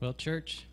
Well, church,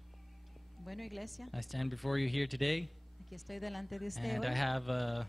Bueno, iglesia, I stand before you here today, aquí estoy delante de usted and I have uh,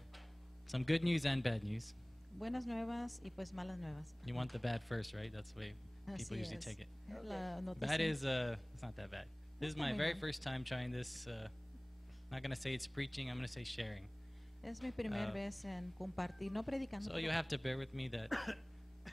some good news and bad news. Buenas nuevas y pues malas nuevas. You want the bad first, right? That's the way people Así usually es. take it. La bad is, uh, it's not that bad. This is my very mal. first time trying this. Uh, I'm not gonna say it's preaching. I'm gonna say sharing. es mi primer uh, vez en compartir, no predicando. So you have to bear with me that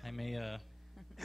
I may uh,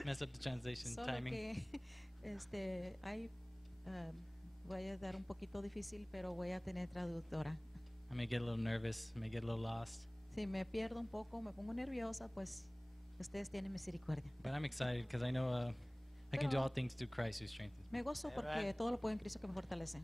mess up the translation solo timing. que este, hay, ah, voy a dar un poquito difícil, pero voy a tener traductora. I may get a little nervous. I may get a little lost. Si me pierdo un poco, me pongo nerviosa, pues ustedes tienen misericordia. But I'm excited because I know uh, I can do all things through Christ who strengthens me. Me gozo porque todo lo puedo en Cristo que me fortalece.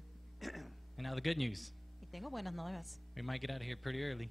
And now the good news. Y tengo buenas nuevas. We might get out of here pretty early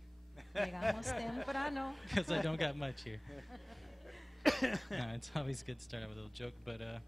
Llegamos temprano. because I don't got much here. no, it's always good to start out with a little joke, but uh,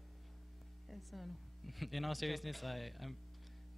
Eso no. in all seriousness, I, I'm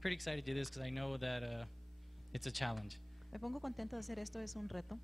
pretty excited to do this because I know that uh, it's a challenge. Me pongo contenta de hacer esto, es un reto.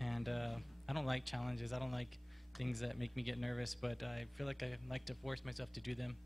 And uh, I don't like challenges. I don't like things that make me get nervous, but I feel like I like to force myself to do them.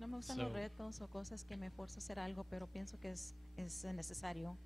No me gustan los retos o cosas que me fuerzo a hacer algo, pero pienso que es, es necesario.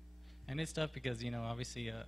And it's tough because, you know, obviously uh,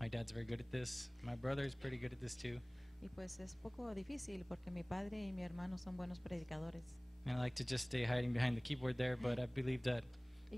my dad's very good at this. My brother is pretty good at this too. Y pues es poco difícil porque mi padre y mi hermano son buenos predicadores. And I like to just stay hiding behind the keyboard there, but I believe that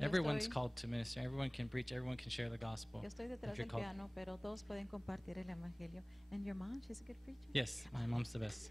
everyone's called to minister. Everyone can preach. Everyone can share the gospel. yo estoy if detrás del piano, pero todos pueden compartir el evangelio. And your mom, she's a good preacher. Yes, my mom's the best.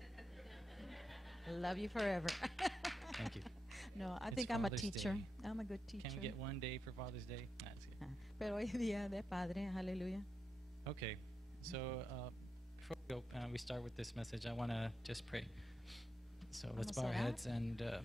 Love you forever. Thank you. no, I It's think I'm a teacher. Day. I'm a good teacher. Can we get one day for Father's Day? That's good. Ah, Pero hoy día de padre, aleluya. Okay, so uh, before we go, uh, we start with this message. I want to just pray. So let's bow our heads and. Uh,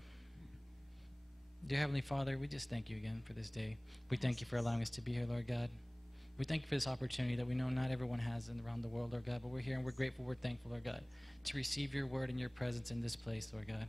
Dear Heavenly Father, we just thank you again for this day. We thank you for allowing us to be here, Lord God. We thank you for this opportunity that we know not everyone has in, around the world, Lord God, but we're here and we're grateful, we're thankful, Lord God, to receive your word and your presence in this place, Lord God.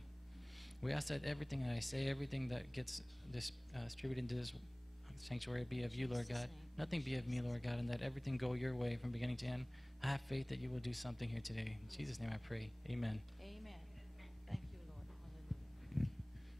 We ask that everything that I say, everything that gets dis- uh, distributed into this sanctuary be of you, Lord God. Nothing be of me, Lord God, and that everything go your way from beginning to end. I have faith that you will do something here today. In Jesus' name I pray. Amen. Amen. Thank you, Lord. Hallelujah.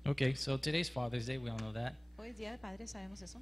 Okay, so today's Father's Day. We all know that. Hoy es día de padre, sabemos eso.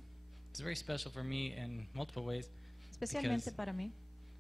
It's very special for me in multiple ways. Especialmente Because- para mí.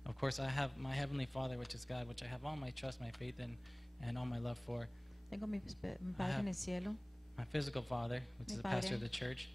Of course, I have my Heavenly Father, which is God, which I have all my trust, my faith in, and all my love for. Tengo mi, mi padre en el cielo, My physical father, which Mi is the pastor of the church.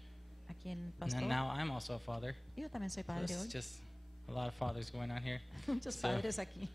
aquí en Pastor. then now I'm also a father. Yo también soy So padre this hoy. is just a lot of fathers going on here. Muchos so- padres aquí.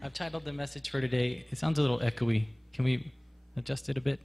I've titled the message for today. It sounds a little echoey. Can we adjust it a bit?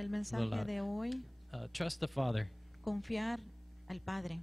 El loud. mensaje de hoy, Uh, trust the Father. confiar al Padre.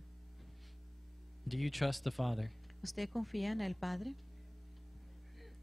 Do you trust the Father? ¿Usted confía en el Padre?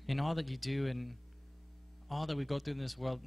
In all that you do and all that we go through in this world,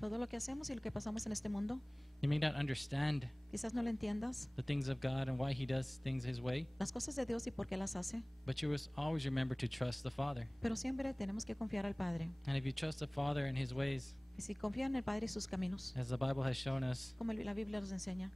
Todo lo que hacemos y lo que pasamos en este mundo, you may not understand quizás no lo entiendas, the things of God and why He does things His way, las cosas de Dios y por qué las hace, but you must always remember to trust the Father. pero siempre tenemos que confiar al Padre. And if you trust the Father and His ways, Y si confían en el Padre y sus caminos, as the Bible has shown us, como la Biblia nos enseña,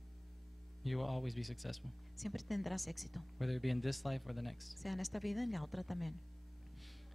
you will always be successful, siempre tendrás éxito, whether it be in this life or the next. sea en esta vida y en la otra también.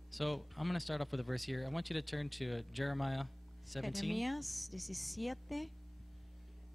So I'm going to start off with a verse here. I want you to turn to uh, Jeremiah 17, Jeremías 17,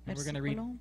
and we're going to read versículo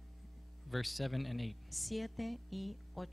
verse 7 and 8. 7 y 8.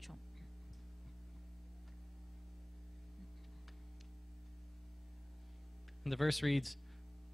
And the verse reads,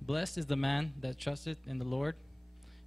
Blessed is the man that trusteth in the Lord,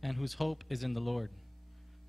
and whose hope is in the Lord.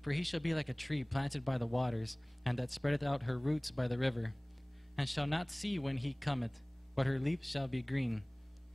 For he shall be like a tree planted by the waters, and that spreadeth out her roots by the river, and shall not see when he cometh, but her leaf shall be green,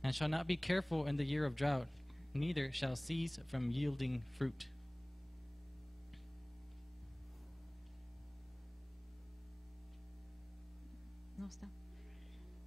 and shall not be careful in the year of drought, neither shall cease from yielding fruit. No está.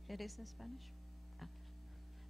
It is in Spanish?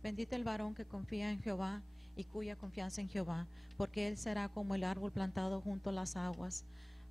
Bendito el varón que confía en Jehová y cuya confianza en Jehová, porque él será como el árbol plantado junto a las aguas,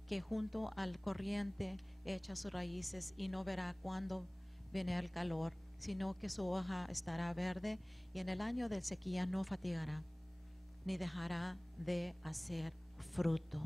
que junto al corriente echa sus raíces y no verá cuándo viene el calor, sino que su hoja estará verde y en el año de sequía no fatigará, ni dejará de hacer fruto.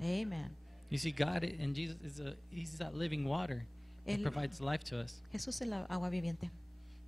Amen. You see, God and Jesus is a He's that living water. Él- provides life to us. Jesús es el agua viviente.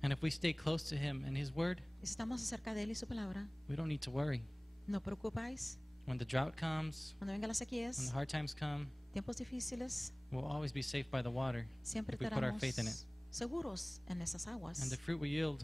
And if we stay close to Him and His Word, Estamos cerca de él y su palabra. we don't need to worry. No preocupáis. when the drought comes, cuando vengan las when sequías, the hard times come, tiempos difíciles, we'll always be safe by the water siempre if we put our faith in it. seguros en esas aguas. And the fruit we yield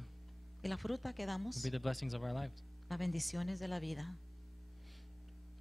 Y la fruta que damos, will be the blessings of our lives. las bendiciones de la vida.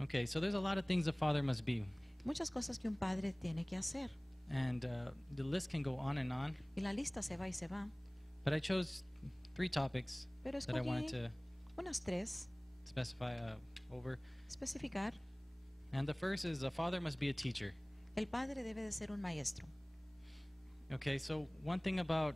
Okay, so there's a lot of things a father must be. Muchas cosas que un padre tiene que hacer. And uh, the list can go on and on. Y la lista se va y se va. But I chose three topics Pero that I wanted to unas tres, specify uh, over. especificar. And the first is a father must be a teacher. El padre debe de ser un maestro. Okay, so one thing about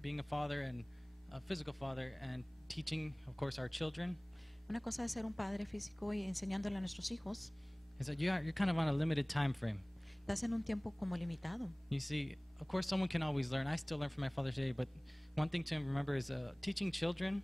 being a father and a physical father and teaching, of course, our children Una cosa es ser un padre físico y enseñándole a nuestros hijos. is that you are, you're kind of on a limited time frame. Estás en un tiempo como limitado. You see, of course, someone can always learn. I still learn from my father today, but one thing to remember is uh, teaching children.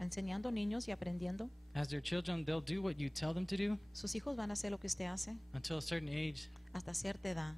Enseñando niños y aprendiendo. As their children, they'll do what you tell them to do Sus hijos van a hacer lo que usted hace until a certain age. hasta cierta edad.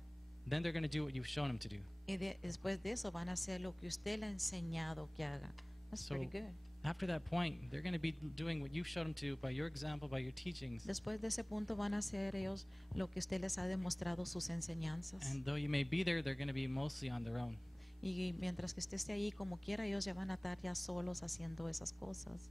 Then they're going to do what you've shown them to do. Y de- después de eso van a hacer lo que usted le ha enseñado que haga. That's So- pretty good. After that point, they're going to be doing what you've showed them to by your example, by your teachings. Después de ese punto van a hacer ellos lo que usted les ha demostrado sus enseñanzas. And though you may be there, they're going to be mostly on their own. Y mientras que usted esté ahí como quiera, ellos ya van a estar ya solos haciendo esas cosas.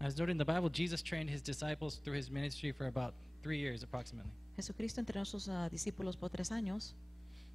As noted in the Bible, Jesus trained his disciples through his ministry for about three years approximately. Jesucristo entrenó a sus ah, discípulos por tres años.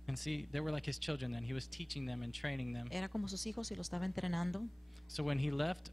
And see, they were like his children then. He was teaching them and training them. Era como sus hijos y lo estaba entrenando. So when he left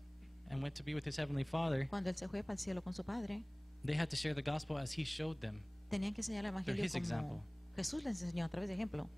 and went to be with his heavenly Father, Cuando él se fue para el cielo con su padre, they had to share the gospel as he showed them. tenían que enseñar el evangelio his example. como Jesús les enseñó a través de ejemplo.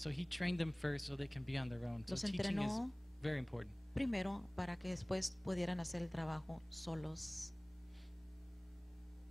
So he trained them first so they can be on their own. So Los teaching is entrenó very important. primero para que después pudieran hacer el trabajo solos.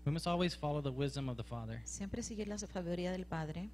We must always follow the wisdom of the Father. Siempre seguir la sabiduría del Padre.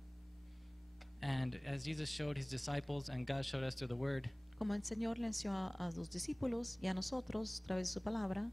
And as Jesus showed his disciples and God showed us through the Word, Como el Señor le enseñó a, a los discípulos y a nosotros a través de su palabra,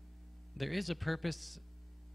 there is a purpose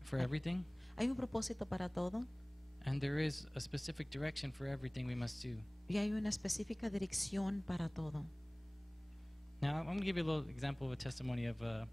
for ah, everything, hay un propósito para todo and there is a specific direction for everything we must do. Y hay una específica dirección para todo. Now, I'm going to give you a little example of a testimony of uh,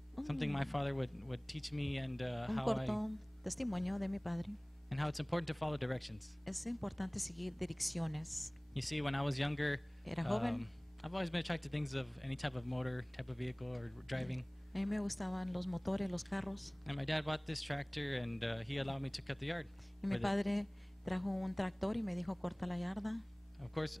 something my Un- father would, would teach me and uh, un how I corto testimonio de mi padre. and how it's important to follow directions. Es importante seguir direcciones. You see, when I was younger, Era joven, um, I've always been attracted to things of any type of motor, type of vehicle, or driving. a mí me gustaban los motores, los carros. And my dad bought this tractor, and uh, he allowed me to cut the yard. Y mi with it. padre trajo un tractor y me dijo, corta la yarda. Of course,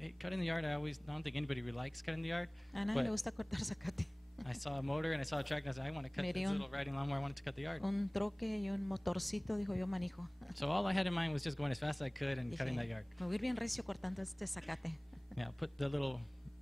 eh, cutting the yard, I always I don't think anybody really likes cutting the yard. A nadie le gusta cortar zacate. I saw a motor and I saw a tractor, and I said, I want to cut this un- little riding lawnmower. I wanted to cut the yard. Un troque y un motorcito, dijo yo manejo. So all I had in mind was just going as fast as I could and cutting that Dije, yard. me voy a ir bien recio cortando este zacate. Yeah, put the little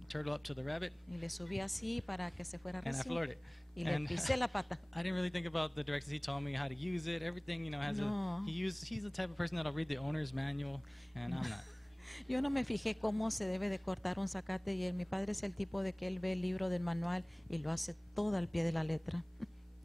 turtle up to the rabbit, Y le subí así para que se fuera and I recio. floored it. Y le and- pisé la pata. I didn't really think about the directions he told me how to use it. Everything, you know, has No. a he used. He's the type of person that'll read the owner's manual, and I'm not. Yo no me fijé cómo se debe de cortar un zacate y él, mi padre es el tipo de que él ve el libro del manual y lo hace todo al pie de la letra.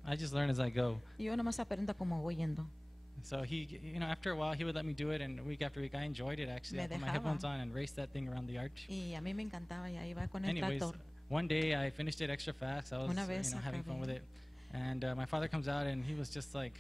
I just learn as I go. Y yo nomás aprendo como voy yendo. So he, you know, after a while, he would let me do it, and week after week, I enjoyed it. Actually, Me I put my headphones on and raced that thing around the yard. Y a mí me encantaba, ya iba con el Anyways, tractor. One day I finished it extra fast. I was, you know, having fun with it, and uh, my father comes out, and he was just like,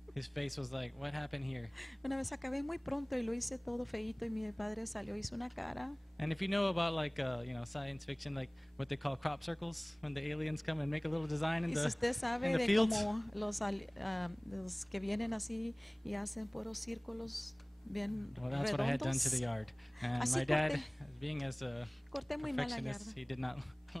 his face was like, "What happened here?" Una vez acabé muy pronto y lo hice todo feíto y mi padre salió, hizo una cara. And if you know about like, uh, you know, science fiction, like what they call crop circles, when the aliens come and make a little design in Y si the usted sabe the de fields. cómo los, ah, los que vienen así y hacen puros círculos bien Well, that's what I had done to the yard. And Así my dad, corté. being as a corté muy mal perfectionist, he did not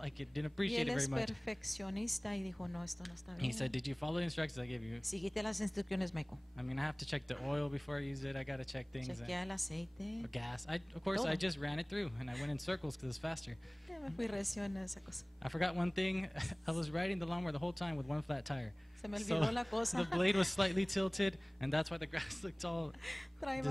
like it, didn't Y appreciate él it very es much. perfeccionista y dijo, no, esto no está He bien. said, "Did you follow the instructions I gave you?" Síguete las instrucciones, Meco. I mean, I have to check the oil before I use it. I got to check things. Chequea el aceite. or gas. I, of course, I Todo. just ran it through, and I went in circles because it's faster. Ya me fui esa cosa. I forgot one thing. I was riding the lawnmower the whole time with one flat tire. Se me So, la cosa. The blade was slightly tilted, and that's why the grass looked all. Traía una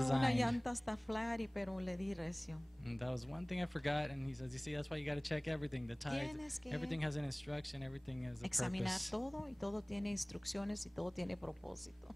designed. llanta hasta flat, y pero le di recio. And that was one thing I forgot. And he says, "You see, that's why you got to check everything. The que everything has an instruction. Everything has a examinar purpose." todo y todo tiene instrucciones y todo tiene propósito.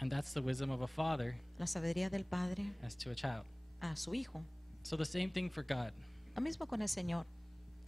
And that's the wisdom of a father La sabiduría del Padre as to a child. a su Hijo. So the same thing for God. Lo mismo con el Señor.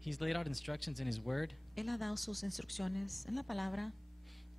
He's laid out instructions in His Word, Él ha dado sus instrucciones en la palabra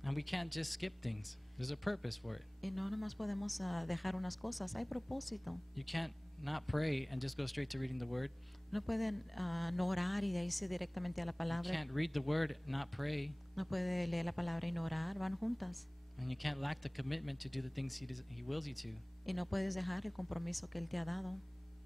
And we can't just skip things. There's a purpose for it. Y no nomás podemos ah, dejar unas cosas, hay propósito. You can't not pray and just go straight to reading the word. No pueden ah, no orar y de ahí irse directamente a la You palabra. can't read the word, not pray. No puede leer la palabra y no orar, van juntas. And you can't lack the commitment to do the things he, does, he wills you to. Y no puedes dejar el compromiso que Él te ha dado.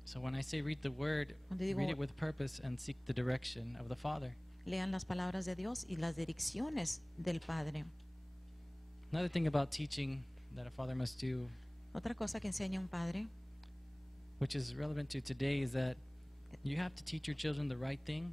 So when I say read the word, digo- read it with purpose and seek the direction of the Father. Lean las palabras de Dios y las direcciones del Padre. Another thing about teaching that a father must do, Otra cosa que enseña un padre, which is relevant to today, is that you have to teach your children the right thing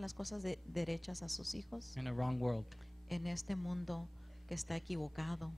las cosas de- derechas a sus hijos in a wrong world. en este mundo que está equivocado.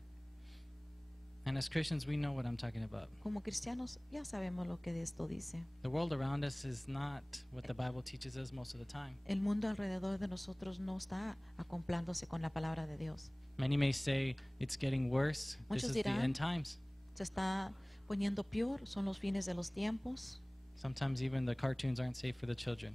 And as Christians, we know what I'm talking about. Como cristianos ya sabemos lo que de esto dice. The world around us is not what the Bible teaches us most of the time. El mundo alrededor de nosotros no está acomplándose con la palabra de Dios. Many may say it's getting worse. This Muchos is the dirán- end times. Se está poniendo peor, son los fines de los tiempos. Sometimes even the cartoons aren't safe for the children.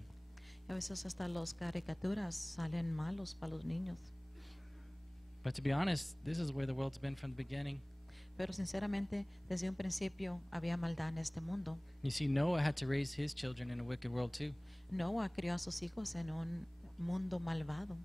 A veces hasta las caricaturas salen malos para los niños. But to be honest, this is where the world's been from the beginning. Pero sinceramente, desde un principio había maldad en este mundo. You see, Noah had to raise his children in a wicked world too. Noah crió a sus hijos en un mundo malvado,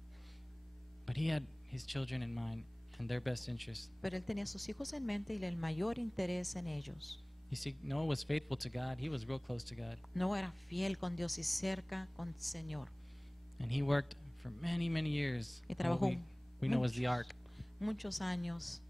But he had his children in mind and their best interest. pero él tenía sus hijos en mente y el mayor interés en ellos. You see, Noah was faithful to God. He was real close to God. Noah era fiel con Dios y cerca con el Señor. And he worked for many, many years. Y trabajó we, we know as the ark. Muchos años.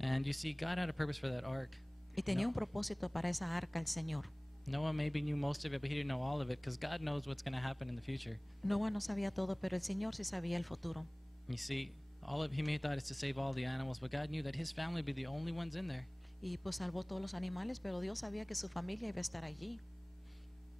And you see, God had a purpose for that ark. Y tenía No. un propósito para esa arca el Señor. Noah maybe knew most of it, but he didn't know all of it because God knows what's going to happen in the future. Noah no sabía todo, pero el Señor sí sabía el futuro. You see, all of he may have thought is to save all the animals, but God knew that his family would be the only ones in there. Y pues salvó todos los animales, pero Dios sabía que su familia iba a estar allí.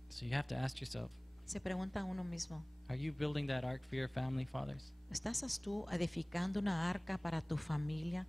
So you have to ask yourself, Se pregunta uno mismo, are you building that ark for your family, fathers? ¿estás tú edificando una arca para tu familia,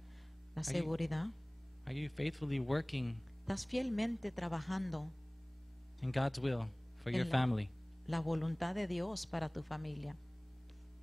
la Are you- seguridad? Are you faithfully working ¿Estás fielmente trabajando in God's will for your En la- family? la voluntad de Dios para tu familia?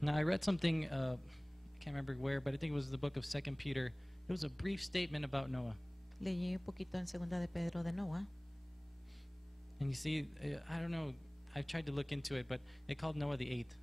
Now, I read something, uh, I can't remember where, but I think it was the book of Second Peter. It was a brief statement about Noah. Leí un poquito en segunda de Pedro de Noah. And you see, uh, I don't know, I've tried to look into it, but they called Noah the eighth.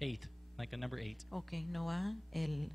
Eighth, like a number eight. Ok, Noah el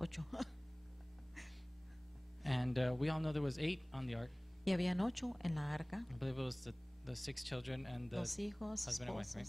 ocho. And uh, we all know there was eight on the ark. Y habían ocho en la arca. I believe it was the, the six children and the hijos, husband and wife, right?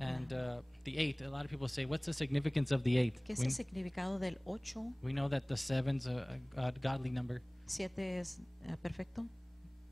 and uh, the eighth. A lot of people say, "What's the significance of the eighth?" ¿Qué es We, el significado del 8? we know that the seven's a, a god- godly number, 7 es eh, perfecto.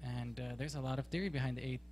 and uh, there's a lot of theory behind the eighth.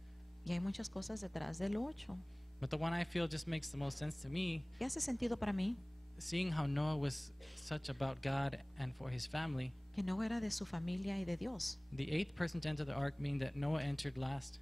Y hay muchas cosas detrás del 8. But the one I feel just makes the most sense to me, ¿Qué hace sentido para mí? Seeing how Noah was such about God and for his family. Que no era de su familia y de Dios. The eighth person to enter the ark means that Noah entered last,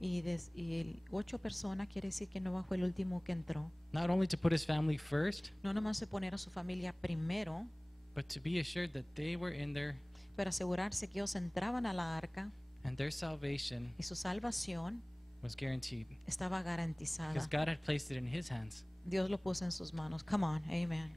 Y, des- y el 8 personas quiere decir que Noah fue el último que entró. not only to put his family first, No nomás de poner a su familia primero, but to be assured that they were in there pero asegurarse que ellos entraban a la arca and their salvation y su salvación was guaranteed estaba garantizada. because God had placed it in his hands. Dios lo puso en sus manos. Come on, amen.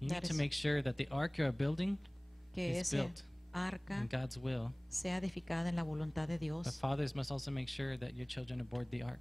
You That need to is- make sure that the ark you are building Que is ese built arca in God's will. sea edificada en la voluntad de But Dios. fathers must also make sure that your children aboard the ark.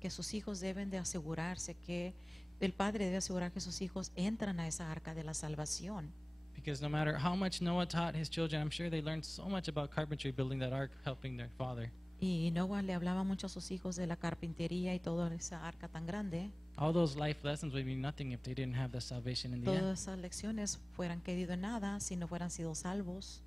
Que sus hijos deben de asegurarse que el padre debe asegurar que sus hijos entran a esa arca de la salvación. Because no matter how much Noah taught his children, I'm sure they learned so much about carpentry building that ark, helping their father. Y Noah le hablaba mucho a sus hijos de la carpintería y toda esa arca tan grande. All those life lessons would mean nothing if they didn't have the salvation in the end. Todas esas lecciones fueran querido en nada si no fueran sido salvos.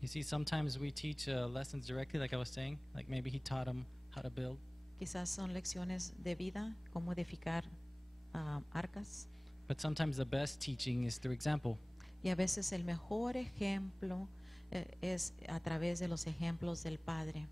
You see, sometimes we teach uh, lessons directly, like I was saying, like maybe he taught them how to build. Quizás son lecciones de vida, cómo edificar ah, arcas. But sometimes the best teaching is through example. Y a veces el mejor ejemplo eh, es a través de los ejemplos del Padre.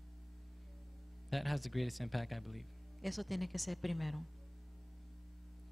That has the greatest impact, I believe. Eso tiene que ser primero.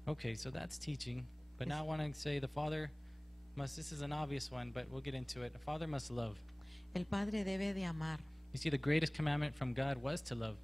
Okay, so that's teaching. But now I want to say the father must, this is an obvious one, but we'll get into it. A father must love. El Padre debe de amar. You see, the greatest commandment from God was to love.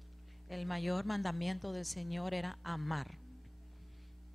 El mayor mandamiento del Señor era amar.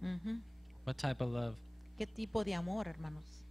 Ujú. What type of love? ¿Qué tipo de amor, hermanos?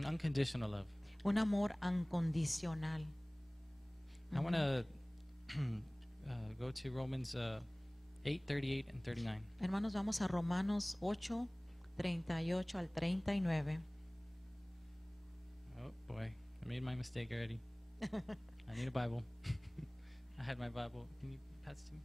An unconditional love. Un amor incondicional. I want to uh, go to Romans uh, 8, 38, and 39. Hermanos, vamos a Romanos 8, 38 al 39. Oh boy, I made my mistake already. I need a Bible. I had my Bible. Can you pass it to me?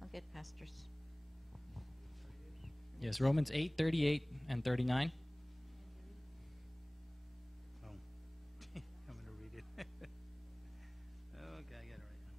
I'll get pastors. Yes, Romans 8, 38, and 39. Oh. I'm going to read it. okay, I get it right now.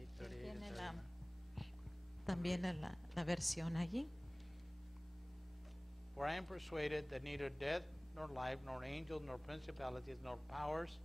Eight thirty-eight and 39. También la, la versión allí. For I am persuaded that neither death, nor life, nor angels, nor principalities, nor powers,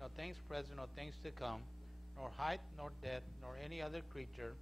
nor things present, nor things to come, nor height, nor depth, nor any other creature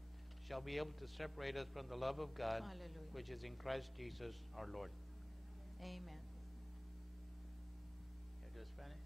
shall be able to separate us from the love of God, Hallelujah. which is in Christ Jesus our Lord. Amen. Spanish?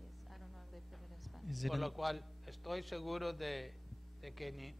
Yes, I don't know if they put it in Spanish. It Por lo cual estoy seguro de, de que ni,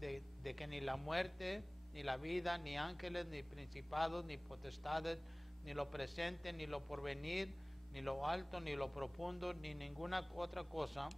de, de que ni la muerte, ni la vida, ni ángeles, ni principados, ni potestades, ni lo presente, ni lo porvenir, ni lo alto, ni lo profundo, ni ninguna otra cosa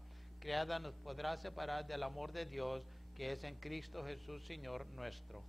creada nos podrá separar del amor de Dios que es en Cristo Jesús, Señor nuestro.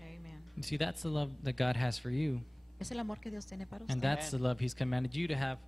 Amen. You see, that's the love that God has for you, Es el amor que Dios tiene para and usted. that's the love He's commanded you to have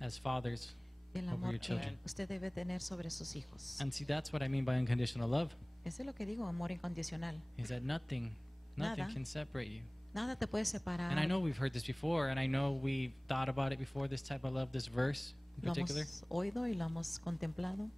as fathers. el over amor your que children. usted debe tener sobre sus hijos. And see, that's what I mean by unconditional love, Eso es lo que digo, amor incondicional. is that nothing, nothing Nada. can separate you. Nada te puede separar. And I know we've heard this before, and I know we've thought about it before, this type of love, this verse in lo particular. hemos oído y lo hemos contemplado,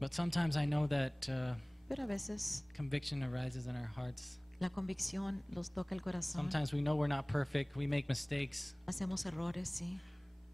But sometimes I know that uh, pero a veces conviction arises in our hearts. la convicción los toca el corazón. Sometimes we know we're not perfect, we make mistakes, Hacemos errores, sí.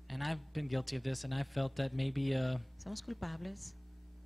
and I've been guilty of this, and I felt that maybe, uh, Somos culpables.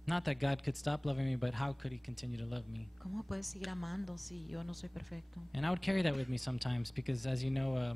not that God could stop loving me, but how could He continue to love me? ¿Cómo puedes seguir amando si yo no soy perfecto? And I would carry that with me sometimes because, as you know, uh,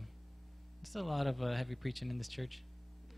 there's a lot of uh, heavy preaching in this church.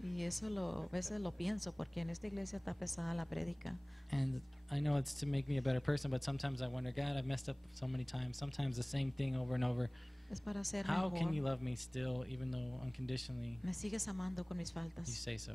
Y eso lo, a veces lo pienso porque en esta iglesia está pesada la prédica. And I know it's to make me a better person, but sometimes I wonder, God, I've messed up so many times. Sometimes the same thing over and over. Es para ser How can you love me still, even though unconditionally Me sigues amando con mis you say so?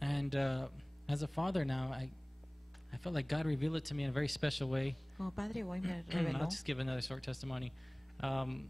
And uh, as a father now, I, I felt like God revealed it to me in a very special way. Como padre hoy me I'll just give another short testimony. Um,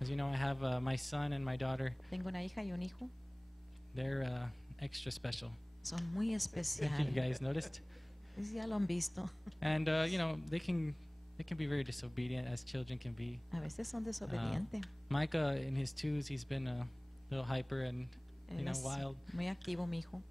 as you know, I have uh, my son and my daughter. Tengo una hija y un hijo. They're uh, extra special. Son muy If you guys noticed. Ya lo han visto. And uh, you know, they can they can be very disobedient as children can be. A veces son desobedientes. Micah in his twos, he's been a little hyper and you know wild. muy activo, mi hijo.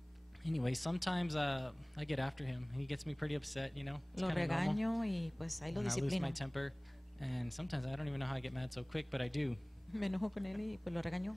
Anyway, sometimes uh, I get after him. And he gets me pretty upset, you know. It's Lo normal. regaño y pues ahí lo And I lose my temper, and sometimes I don't even know how I get mad so quick, but I do. Me enojo con él y pues lo regaño.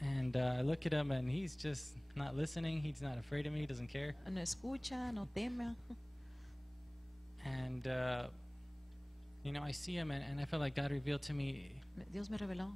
And uh, I look at him, and he's just not listening. He's not afraid of me. He doesn't care. No escucha, no teme. And uh, you know, I see him, and, and I feel like God revealed to me, Dios me reveló.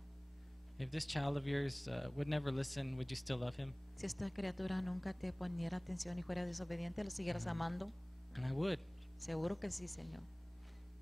if this child of yours uh, would never listen, would you still love him? Si esta criatura nunca te poniera atención y fuera desobediente, lo siguieras amando. And I would. Seguro que sí, Señor.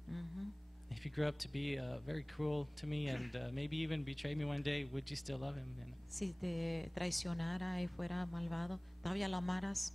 Ujú. If he grew up to be uh, very cruel to me and uh, maybe even betray me one day, would you still love him? And, Si te traicionara y fuera malvado, todavía lo amaras.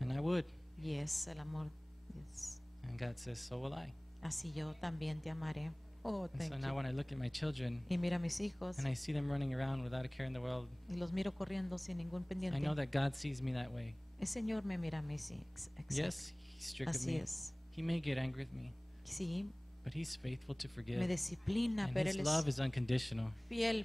and I would. Yes, el amor. Yes. And God says, so will I. Así yo también te amaré. Oh, And thank so you. now when I look at my children Y mira a mis hijos and I see them running around without a care in the world, y los miro corriendo sin ningún I pendiente. know that God sees me that way. El Señor me mira a mí, sí. ex- exacto. Yes, He's strict with Así me. es. He may get angry with me, Sí, but He's faithful to forgive. me disciplina, And pero His Él love es is unconditional. fiel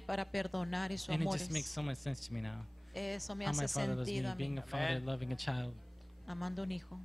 para perdonar y su And it amor just makes so much sense to me now. Eso me How my hace father loves me, sentido a mí, being a father, Amen. loving a child. amando un hijo.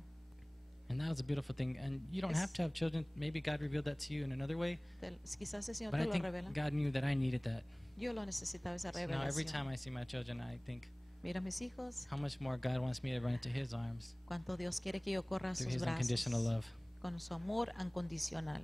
And that was a beautiful thing. And you don't Es- have to have children. Maybe God revealed that to you in another way. Te- quizás el Señor But te I lo think revela. God knew that I needed that. Yo lo necesitaba esa So now every revelación. time I see my children, I think Mira mis hijos, how much more God wants me to run into His arms cuánto Dios quiere que yo corra a through sus His brazos unconditional love. con su amor incondicional.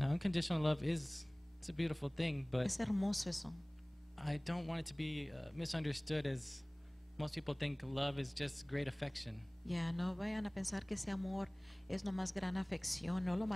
Now, unconditional love is it's a beautiful thing, but Es hermoso eso. I don't want it to be uh, misunderstood as most people think love is just great affection. Ya no vayan a pensar que ese amor es nomás gran afección, no lo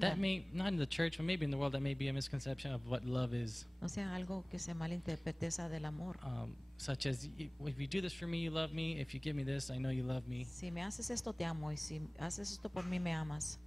That may, not in the church, but maybe in the world, that may be a misconception of what love is. No sea algo que se malinterpreteza del amor. Um, such as, if you do this for me, you love me. If you give me this, I know you love me. Si me haces esto, te amo. Y si haces esto por mí, me amas.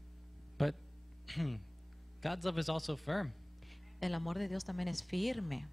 But God's love is also firm, El amor de Dios también es firme.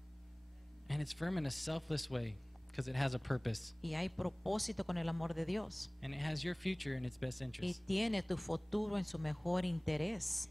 and it's firm in a selfless way because it has a purpose, Y hay propósito con el amor de Dios. and it has your future in its best Y interest. tiene tu futuro en su mejor interés.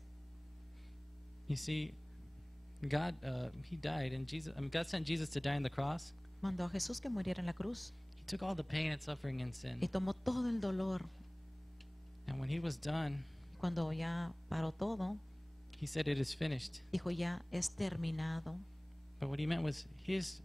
You see, God, uh, He died, and Jesus. I mean, God sent Jesus to die on the cross. Mandó a Jesús que muriera en la cruz. He took all the pain and suffering and sin, Y tomó todo el dolor. and when He was done, Cuando ya paró todo, He said, "It is finished." dijo ya es terminado. But what He meant was His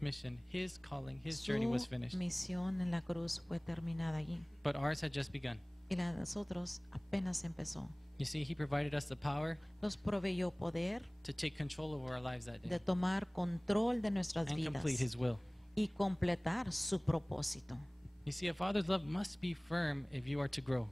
mission, His calling, His journey was finished. misión en la cruz fue terminada allí. But ours had just begun. Y la de nosotros apenas empezó. You see, He provided us the power Nos proveyó poder to take control over our lives that day de tomar control de nuestras and vidas complete His will. y completar su propósito. You see, a father's love must be firm if you are to grow.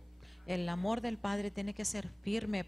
El amor del Padre tiene que ser firme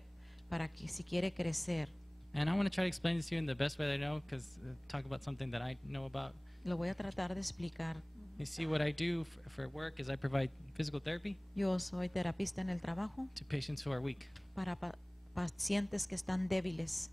para que si quiere crecer. And I want to try to explain this to you in the best way that I know, because uh, talk about something that I know about. Lo voy a tratar de explicar. You see, what I do f- for work is I provide physical therapy Yo soy terapista en el trabajo to patients who are weak. para pa- pacientes que están débiles.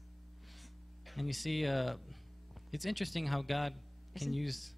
And you see, uh, it's interesting how God can Isn't- use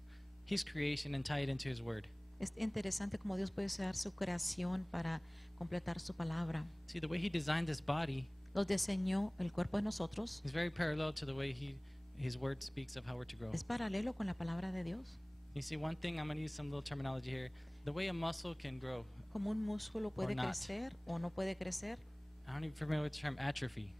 His creation and tie it into His Word. Es interesante cómo Dios puede usar su creación para completar su palabra. See, the way He designed this body Los diseñó el cuerpo de nosotros. is very parallel to the way He His Word speaks of how we're to grow. Es paralelo con la palabra de Dios. You see, one thing I'm going to use some little terminology here. The way a muscle can grow. Como un músculo puede not. crecer o no puede crecer. I don't even familiar with the term atrophy.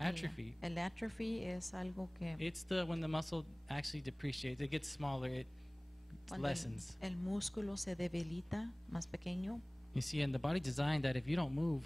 Atrophy. El, atrophy es algo que It's the when the muscle actually depreciates. It gets smaller. It cuando el, lessens. el músculo se debilita, más pequeño. You see, and the body designed that if you don't move,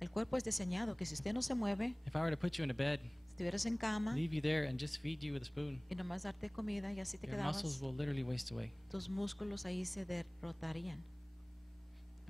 El cuerpo es diseñado que si usted no se mueve, if I were to put you in a bed, si estuvieras en cama leave you there, and just feed you with a spoon, y nomás darte comida y así te your muscles quedabas, will literally waste away. tus músculos ahí se derrotarían.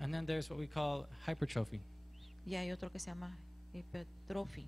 And then there's what we call hypertrophy, Y hay otro que se llama hipertrofia.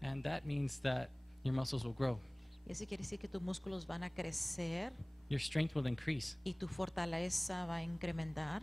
and that means that your muscles will grow, Y eso quiere decir que tus músculos van a crecer your strength will increase. y tu fortaleza va a incrementar.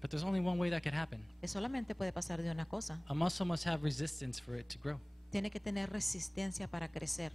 But there's only one way that could happen. Solamente puede pasar de una cosa. A muscle must have resistance for it to grow. Tiene que tener resistencia para crecer.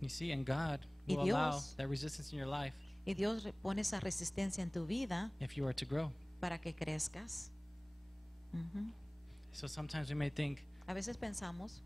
You see, and God will allow that resistance in your life Y Dios pone esa resistencia en tu vida if you are to grow. para que crezcas. Ujú. So sometimes we may think, A veces pensamos,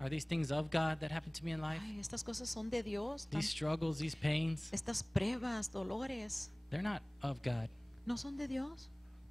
are these things of God that happen to me in life? ay, estas cosas son de Dios. These struggles, these pains, estas pruebas, dolores, they're not of God. no son de Dios.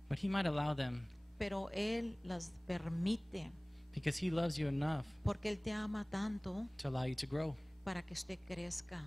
But He might allow them Pero Él las permite because He loves you enough porque Él te ama tanto to allow you to grow. para que usted crezca.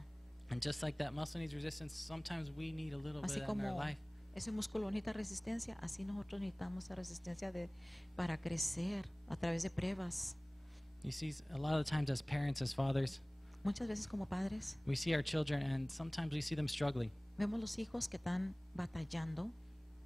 And just like that muscle needs resistance, sometimes we need a little bit Así of that in our como life. ese músculo necesita resistencia, así nosotros necesitamos esa resistencia de, para crecer a través de pruebas. You see, a lot of the times as parents, as fathers, Muchas veces como padres we see our children and sometimes we see them struggling. vemos los hijos que están batallando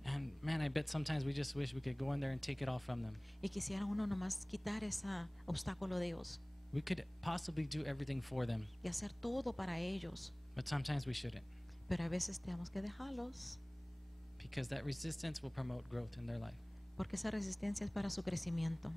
And man, I bet sometimes we just wish we could go in there and take it all from them. y quisiera uno nomás quitar ese obstáculo de ellos We could possibly do everything for them, y hacer todo para ellos. but sometimes we shouldn't Pero a veces tenemos que dejarlos because that resistance will promote growth in their life. porque esa resistencia es para su crecimiento.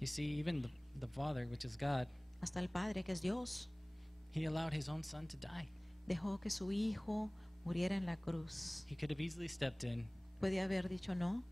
You see, even the, the Father, which is God, Hasta el Padre, que es Dios, He allowed His own Son to die. dejó que su hijo muriera en la cruz. He could have easily stepped in Podía haber dicho no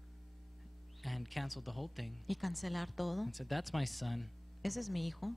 and canceled the whole thing y cancelar todo. and said, That's my son, Ese es mi hijo,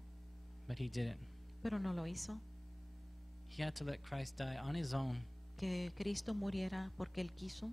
but He didn't. pero no lo hizo. He had to let Christ die on His own Que Cristo muriera porque Él quiso,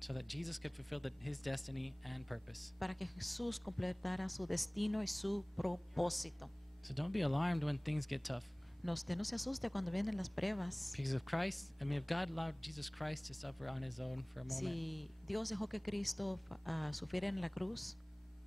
so that Jesus could fulfill the, His destiny and purpose. para que Jesús completara su destino y su propósito. So don't be alarmed when things get tough. No, usted no se asuste cuando vienen las pruebas. Because if Christ, I mean, if God allowed Jesus Christ to suffer on His own for a moment, Si Dios dejó que Cristo ah, sufriera en la cruz,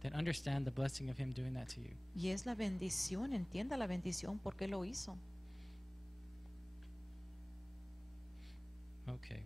then understand the blessing of Him doing that to you. y es la bendición, entienda la bendición porque lo hizo. Okay.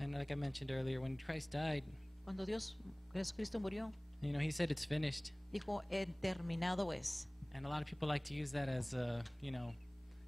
And like I mentioned earlier, when Christ died, Cuando Dios, Jesucristo murió, you know, he said it's finished. dijo, "En terminado es. And a lot of people like to use that as, uh, you know,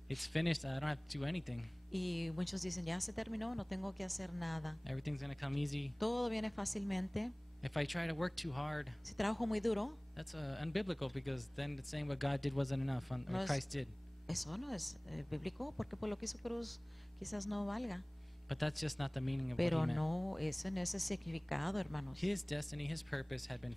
it's finished. I don't have to do anything. Y muchos dicen, ya se terminó, no tengo que hacer nada. Everything's going to come easy. Todo viene fácilmente. If I try to work too hard, Si trabajo muy duro, that's uh, unbiblical because then it's saying what God did wasn't enough, or No es- Christ did. eso no es eh, bíblico, porque por lo que hizo Cruz quizás no valga. But that's just not the meaning of what Pero he meant. no, ese no es el significado, hermanos. His destiny, his purpose had been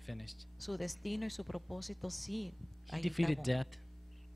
finished. Su destino y su propósito sí. He ahí defeated acabó. death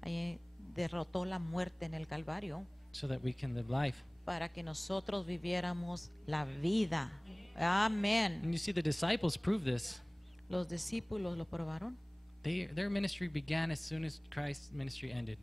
Ahí derrotó la muerte en el Calvario so that we can live life. para que nosotros viviéramos la vida. Amén. And you see, the disciples prove this. Los discípulos lo probaron. They, their ministry began as soon as Christ's ministry ended.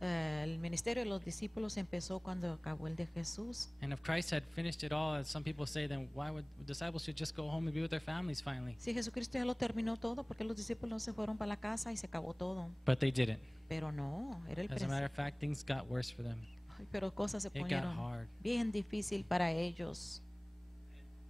Eh, el ministerio de los discípulos empezó cuando acabó el de Jesús. And if Christ had finished it all, as some people say, then why would disciples should just go home and be with their families finally? Si Jesucristo ya lo terminó todo, porque los discípulos no se fueron para la casa y se acabó todo. But they didn't. Pero no, era el As a matter of fact, things got worse for them. Pero cosas se It got ponieron hard. bien difícil para ellos.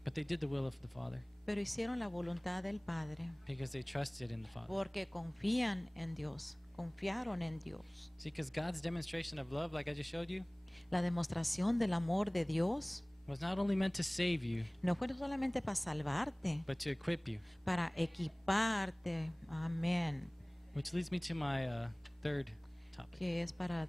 But they did the will of the Father Pero hicieron la voluntad del Padre because they trusted in the Father. porque confían en Dios, confiaron en Dios. See, because God's demonstration of love, like I just showed you, La demostración del amor de Dios was not only meant to save you, no fue solamente para salvarte, but to equip you. para equiparte. Amén. Which leads me to my uh, third topic. Que es para el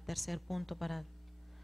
tercer punto, para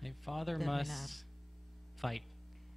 A father Terminar. must fight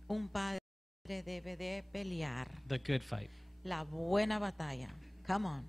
un padre debe de pelear the good fight. la buena batalla. Come on.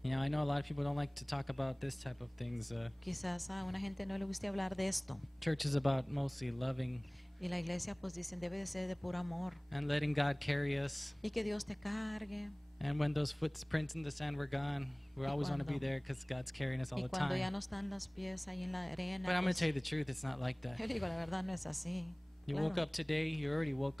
You know, I know a lot of people don't like to talk about this type of things. Uh, Quizás a una gente no le guste hablar de esto. church is about mostly loving Y la iglesia pues dicen debe de ser de puro amor. and letting God carry us. Y que Dios te cargue. And when those footprints in the sand were gone, we always want to be there because God's carrying us all Y the cuando ya time. no están los pies ahí en la arena. But I'm going to tell you the truth, it's not like that. yo digo, la verdad no es así. You claro. woke up today, you already woke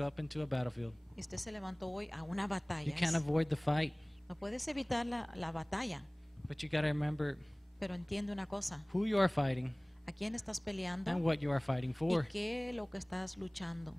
up into a battlefield. Y usted se levantó hoy a una batalla. You can't avoid the fight, No puedes evitar la, la batalla. but you got to remember Pero entiende una cosa. who you are fighting ¿A quién estás peleando? and what you are fighting ¿Y for. qué es lo que estás luchando?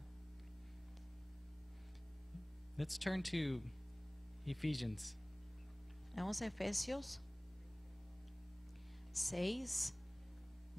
Let's turn to Ephesians. Vamos a Efesios 6,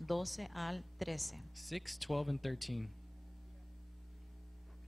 12 al 13. 6, 12, and 13.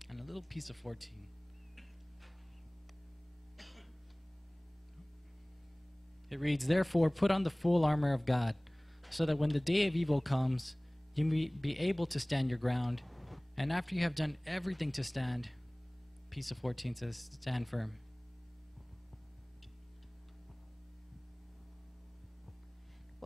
And a little piece of 14. It reads, Therefore, put on the full armor of God, so that when the day of evil comes, you may be able to stand your ground. And after you have done everything to stand, piece of 14 says, stand firm.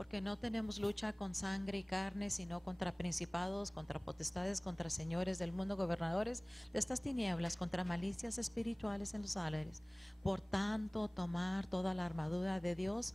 Porque no tenemos lucha con sangre y carne, sino contra principados, contra potestades, contra señores del mundo, gobernadores de estas tinieblas, contra malicias espirituales en los aires. Por tanto, tomar toda la armadura de Dios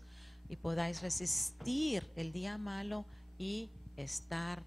y podáis resistir el día malo y estar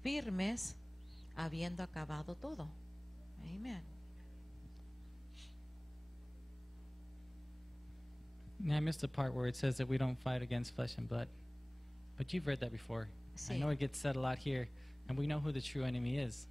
firmes, habiendo acabado todo. Amén. I missed the part where it says that we don't fight against flesh and blood. But you've read that before. I know it gets said a lot here, and we know who the true enemy is.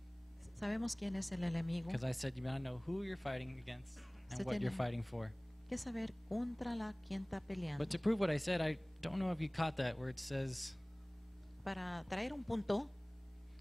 Sabemos quién es el enemigo. Because I said you gotta know who you're fighting against and Usted what you're fighting for. Que saber contra la quien está peleando. But to prove what I said, I don't know if you caught that where it says, Para traer un punto,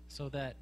so that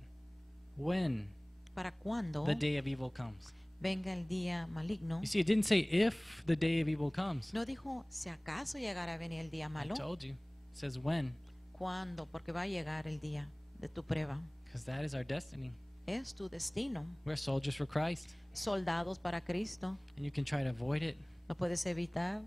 when para cuando the day of evil comes. venga el día maligno. You see, it didn't say if the day of evil comes. No dijo si acaso llegará a venir el día malo. I told you. Says when, ¿Cuándo? Porque va a llegar el día de tu prueba. because that is our destiny. Es tu destino. We're soldiers for Christ, Soldados para Cristo. and you can try to avoid it, Lo puedes evitar,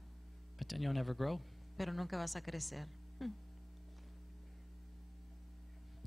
but then you'll never grow. pero nunca vas a crecer. Hmm.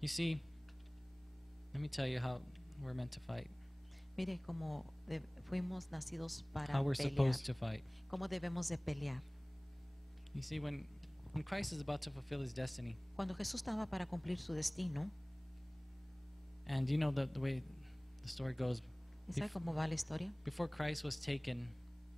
You see, let me tell you how we're meant to fight, Mire cómo de- fuimos nacidos para how we're pelear. supposed to fight. Cómo debemos de pelear. You see, when when Christ is about to fulfill his destiny, Cuando Jesús estaba para cumplir su destino, and you know the, the way the story goes, ¿y sabe cómo va la historia? before Christ was taken,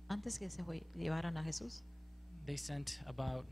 Antes que se llevaran a Jesús, they sent about,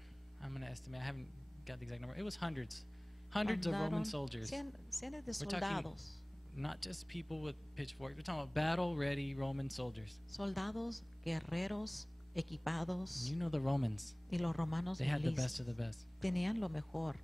I'm going to estimate, I haven't got the exact number, it was hundreds, hundreds of Roman soldiers. cien- cientos de We're talking- soldados. not just people with pitchforks. We're talking about battle-ready Roman soldiers. soldados, guerreros, equipados. You know the Romans. Y los romanos They had the best of the best. tenían lo mejor,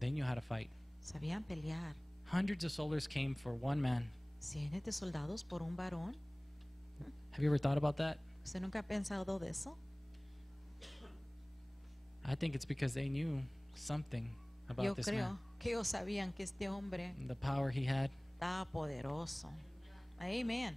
They knew how to fight. sabían pelear. Hundreds of soldiers came for one man. Cientos de soldados por un varón. Have you ever thought about that? ¿Usted nunca ha pensado de eso? I think it's because they knew something about Yo this creo man. que ellos sabían que este hombre The power he had. estaba poderoso. Amén.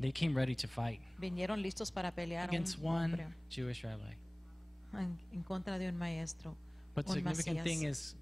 They came ready to fight Vinieron listos para pelear a against un one hombre Jewish rabbi. en, en contra de un maestro. But the Un significant thing is,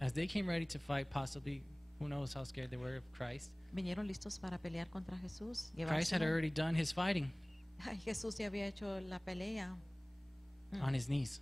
as they came ready to fight, possibly, who knows how scared they were of Christ. Vinieron listos para pelear contra Jesús. Christ had llevárselo. already done his fighting Ay, Jesús ya había hecho la pelea Mm. on his knees.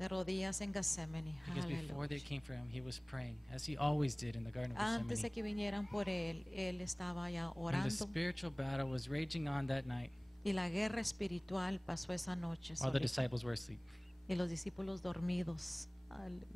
De rodillas en Getsemaní. Because before they came for him, he was praying, as he always did in the Garden of Antes de Gethsemane. que vinieran por él, él estaba ya And the spiritual battle was raging on that night y la guerra espiritual pasó esa noche while the disciples were asleep. y los discípulos dormidos. Aleluya.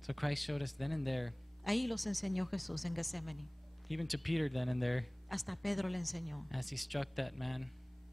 So Christ showed us then and there, Ahí los enseñó Jesús en Getsemaní. even to Peter then and there, Hasta Pedro le enseñó. as he struck that man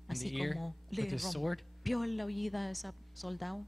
in Así the ear with his sword. la oída a ese soldado.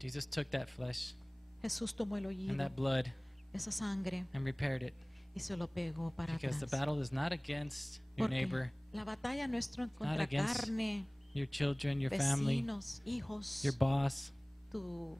Jesus took that flesh Jesús tomó el and that blood esa sangre, and repaired it. y se lo pegó para Because the atrás. battle is not against your Porque neighbor, la batalla no es contra against carne, your children, your family, vecinos, hijos, your boss, tu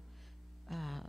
ah,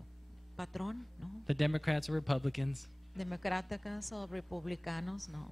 patrón, ¿no? the Democrats or Republicans. Democráticas o republicanos, no.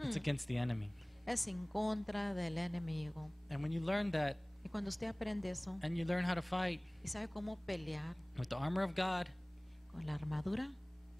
It's Mm. against the enemy. Es en contra del enemigo. And when you learn that Y cuando usted aprende eso and you learn how to fight y sabe cómo pelear with the armor of God, con la armadura,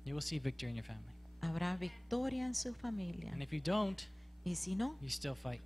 you will see victory in your family. habrá victoria en su familia. And if you don't, Y si no, you still fight.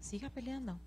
siga peleando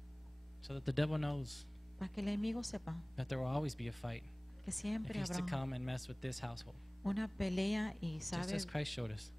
So that the devil knows para que el enemigo sepa that there will always be a fight que if siempre he's to habrá come and mess with this household. una pelea y Just sabe as Christ showed us.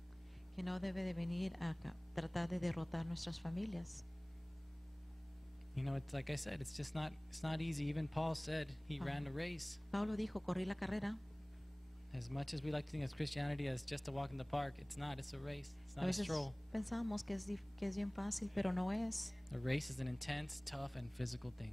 que no debe de venir a tratar de derrotar nuestras familias. You know, it's like I said, it's just not it's not easy. Even Paul said he Ah. ran a race. Pablo dijo, corrí la carrera. As much as we like to think of Christianity as just a walk in the park, it's not. It's a race. It's A not a veces stroll. pensamos que es, que es bien fácil, pero no es. A race is an intense, tough, and physical thing.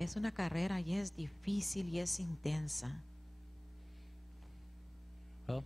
Es una carrera y es difícil y es intensa. Well,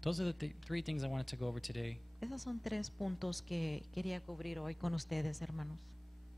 those are the th- three things I wanted to go over today. Esos son tres puntos que quería cubrir hoy con ustedes, hermanos.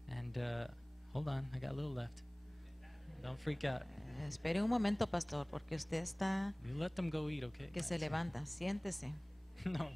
And uh, hold on, I got a little left. Don't freak out. Eh, espere un momento, pastor, porque usted está You let them go eat, okay? que se levanta. Siéntese. no.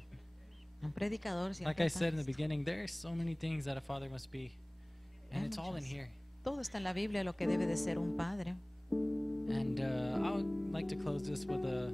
Un predicador siempre Like I está- said in the beginning, there are so many things that a father must be. And it's all in here. Todo está en la Biblia, lo que debe de ser un padre. And uh, I would like to close this with a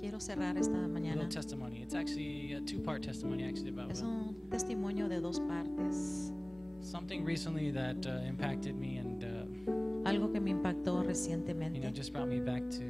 Quiero cerrar esta mañana. testimony. It's actually a two-part testimony, actually, about Es un testimonio de dos partes. something recently that uh, impacted me and uh, Algo que me impactó you know recientemente. just brought me back to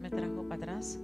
Me trajo para atrás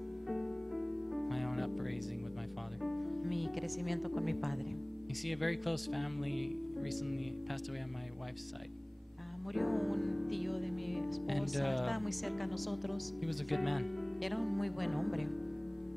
my own upbringing with my father. mi crecimiento con mi padre. You see, a very close family recently passed away on my wife's side. Ah, murió un tío de mi esposa, uh, estaba muy cerca a nosotros. He was a good man, Era un muy buen hombre.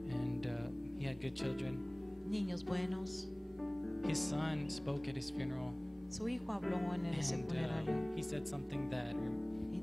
And uh, he had good children. Niños buenos. His son spoke at his funeral, Su hijo habló en and uh, he said something that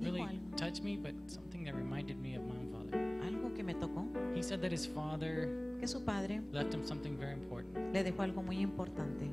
really touched me, but something that reminded me of my own father. algo que me tocó. He said that his father Que su padre left him something very important, le dejó algo muy importante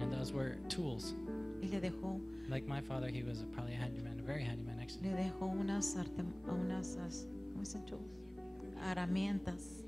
and those were tools. y le dejó Like my father, he was probably a handyman, a very handyman actually. le dejó unas unas as- ¿cómo llama? herramientas.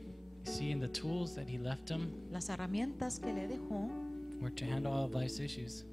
See, in the tools that he left him Las herramientas que le dejó were to handle all of life's issues.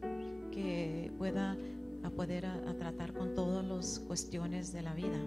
que pueda a poder a, a tratar con todas las cuestiones de la vida.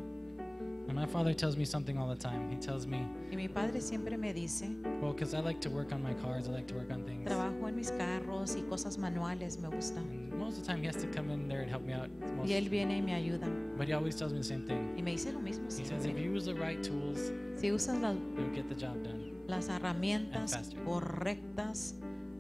And my father tells me something all the time. He tells me, Y mi padre siempre me dice, well, because I like to work on my cars, I like to work on things. trabajo en mis carros y cosas manuales me gusta. And most of the time, he has to come in there and help me out. Most, Y él viene y me ayuda. but he always tells me the same thing. Y me dice lo mismo He says, if you use the right tools, Si usas las, you'll get the job done. las herramientas correctas,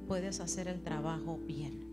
puedes hacer el trabajo bien.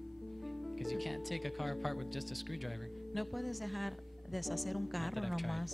Because you can't take a car apart with just a screwdriver. No puedes dejar deshacer un carro I've tried.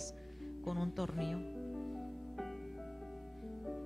Con un tornillo.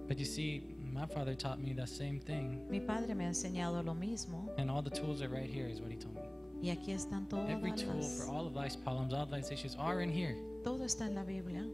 But you see, my father taught me the same thing. Mi padre me ha enseñado lo mismo And all the tools are right here, is what he told me. y aquí están Every todas tool las, for all of life's problems, all of life's issues are in here. todo está en la Biblia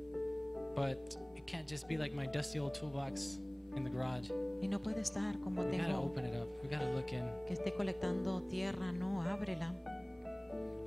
But it can't just be like my dusty old toolbox in the garage. y no puede estar como We gotta tengo open it up. We gotta look in. que esté colectando tierra, no, ábrela.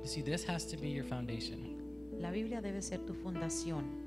You see, this has to be your foundation. La Biblia debe ser tu fundación.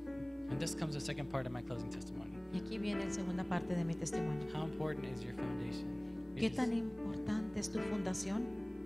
And this comes the second part of my closing testimony. Y aquí viene la segunda parte de mi testimonio. How important is your foundation? ¿Qué It is- tan importante es tu fundación?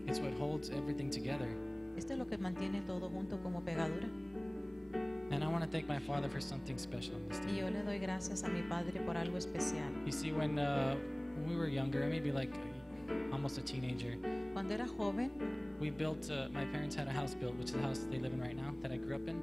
It's what holds everything together. Esto es lo que mantiene todo junto como pegadura. And I want to thank my father for something special in this Y day. yo le doy gracias a mi padre por algo especial. You see, when, uh, when we were younger, maybe like almost a teenager, Cuando era joven, we built, uh, my parents had a house built, which is the house they live in right now, that I grew up in.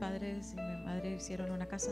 Y mi madre hicieron una casa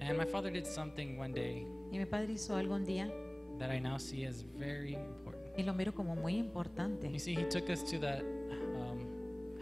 And my father did something one day y mi padre hizo algo un día that I now see as very important. y lo miro como muy importante. You see, he took us to that um,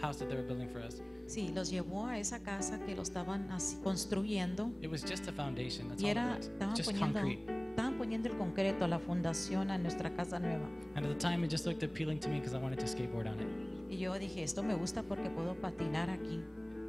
house that they were building for us. Sí, los llevó a esa casa que lo estaban así construyendo It was just a foundation. That's y all era it was. estaban Just poniendo concrete. estaban poniendo el concreto, la fundación a nuestra casa nueva. And at the time, it just looked appealing to me because I wanted to skateboard on it. Y yo dije, esto me gusta porque puedo patinar aquí.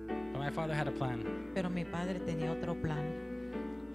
But my father had a plan. Pero mi padre tenía otro plan.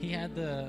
He had the,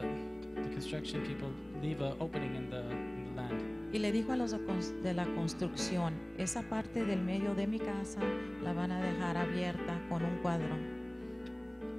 the construction people leave an opening in the, in the land. Y le dijo a los de cons- de la construcción, esa parte del medio de mi casa la van a dejar abierta con un cuadro.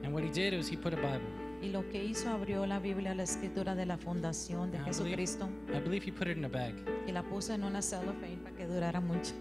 And what he did was he put a Bible. Y lo que hizo abrió la Biblia, la escritura de la fundación de I believe- Jesucristo I believe he put it in a bag. y la puso en una cellophane para que durara mucho.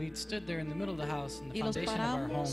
We stood there in the middle of the house in the Y los foundation of our home.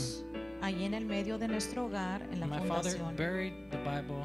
allí en el medio de nuestro hogar, en la And my father fundación. buried the Bible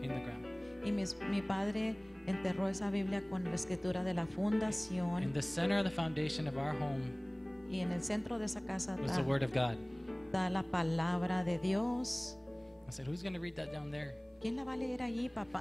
in the ground. Y mis- mi padre enterró esa Biblia con la escritura de la In fundación. the center of the foundation of our home Y en el centro de esa casa was the está, Word of God. está la palabra de Dios. I said, Who's going to read that down there? ¿Quién la va a leer allí, papá?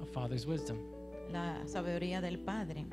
A father's wisdom. La sabiduría del Padre.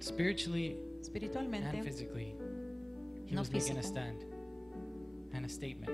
Spiritually and Espiritualmente physically, he No was making a físico. stand and a statement.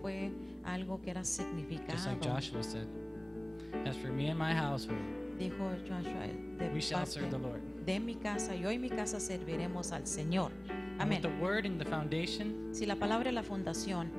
fue algo que era Just significado. like Joshua said. As for me and my household, Dijo Joshua, de, we shall serve the Lord. de mi casa, yo y mi casa serviremos al Señor. And with Amén. the word in the foundation, Si la palabra es la fundación,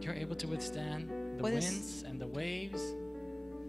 you're able to withstand the winds and the waves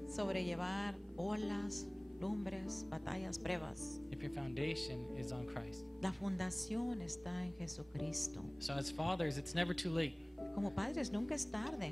sobrellevar olas, lumbres, batallas, pruebas. if your foundation is on Christ. La fundación está en Jesucristo. So, as fathers, it's never too late. Como padres, nunca es tarde.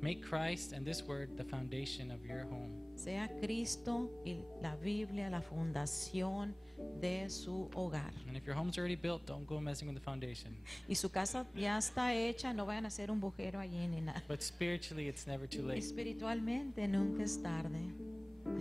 Make Christ and this word the foundation of your home. Sea Cristo y la Biblia la fundación de su hogar. And if your home's already built, don't go messing with the foundation. Y su casa ya está hecha, no vayan a hacer un bujero allí ni nada. But spiritually, it's never too late. Espiritualmente nunca es tarde.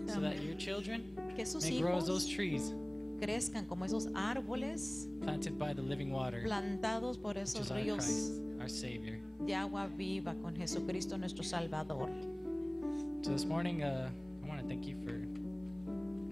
So that your children Que sus may grow as those trees crezcan como esos árboles planted by the living water, plantados por which esos is our ríos Christ, our Savior. de agua viva con Jesucristo nuestro Salvador. So this morning, uh, I want to thank you for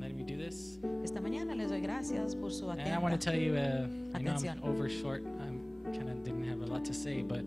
letting me do this. Esta mañana les doy gracias por su And I want to tell you, uh, I know Atención. I'm over short. I kind of didn't have a lot to say, but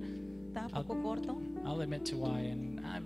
Está un poco corto, I'll admit to why. And I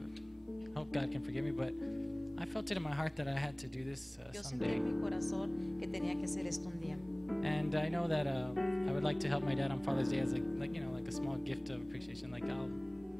hope God can forgive me, but I felt it in my heart that I had to do this uh, yo sentí someday. en mi corazón que tenía que hacer esto un día. And I know that uh, I would like to help my dad on Father's Day as like, like you know, like a small gift of appreciation. Like I'll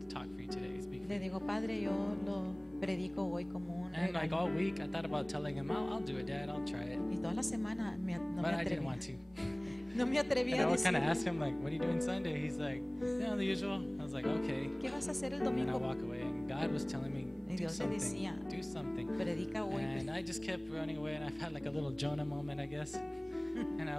talk for you today, speak Le digo, Padre, yo lo predico hoy como un And like regalo. all week, I thought about telling him, I'll, I'll do it, Dad. I'll try it. Y toda la semana me, no, but me I didn't atreví, want to. no me atreví And a I would kind of decir, ask him, like, what are you doing Sunday? He's like, you know, the usual. I was like, okay. ¿qué vas a hacer el And then I domingo? walk away, and God was telling me, Dios le something, decía, do something. Predica hoy. And I just kept running away, and I've had like a little Jonah moment, I guess. and I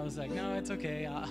was like, no, it's okay. Uh,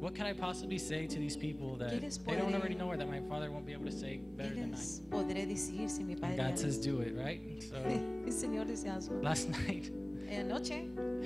what can I possibly say to these people that they don't already know or that my father won't be able to say better than I? podré decir si mi Padre God says, do it, right? So Señor dice hazlo. last night, Anoche,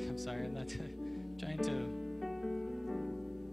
I'm sorry, I'm not trying to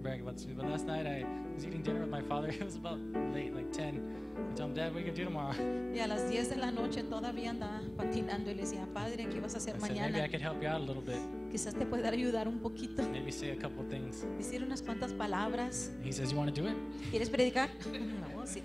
brag about this, but last night I was eating dinner with my father. It was about late, like 10. Told him, Dad, what are you going to do tomorrow? y a las 10 de la noche todavía andaba patinando y le decía, Padre, ¿qué vas a hacer I said, maybe I mañana? could help you out a little bit. Quizás te pueda ayudar un poquito. Maybe say a couple things. Decir unas cuantas palabras. He says, you want to do it? ¿Quieres predicar? No, sí.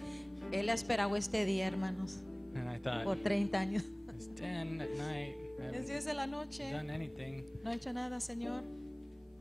Él ha esperado este día, hermanos, And I thought, por 30 años. it's 10 at night. I Es haven't 10 de la noche. done anything. No he hecho nada, Señor.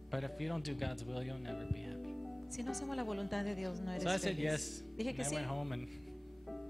But if you don't do God's will, you'll never be happy. Si no hacemos la voluntad de Dios, no So I said feliz. yes. Dije And que I sí. went home and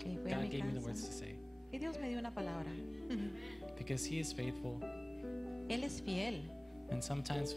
Y fui a God mi gave me the words to say. Y Dios me dio una palabra. Because He is faithful. Él es fiel. And sometimes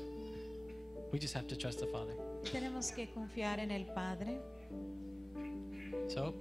we just have to trust the Father. Tenemos que confiar en el Padre. So,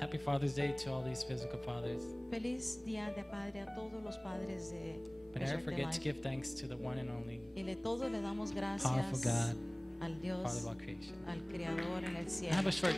happy Father's Day to all these physical fathers. Feliz día de Padre a todos los padres de But never forget to Life. give thanks to the one and only Y le todos le damos gracias powerful God, al Father Dios, of all creation. al Creador en el I cielo. have a short.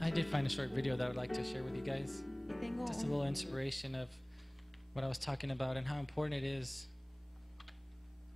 I did find a short video that I'd like to share with you guys. Just a little inspiration of what I was talking about and how important it is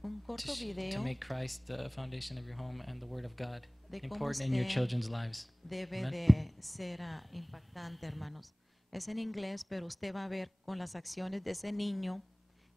un to, to make Christ the foundation of your home and the Word of God important in your children's lives. debe Amen. de ser ah, impactante, hermanos. Es en inglés, pero usted va a ver con las acciones de ese niño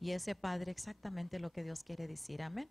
y ese padre exactamente lo que Dios quiere decir. Amén.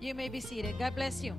You may be seated. God bless you.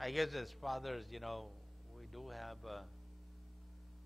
I guess as fathers, you know, we do have a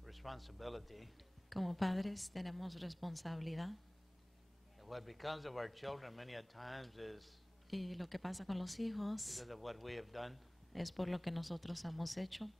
responsibility. Como padres tenemos responsabilidad And what becomes of our children many a times is y lo que pasa con los hijos because of what we have done. es por lo que nosotros hemos hecho.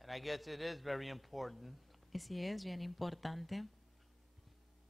And I guess it is very important Y sí es bien importante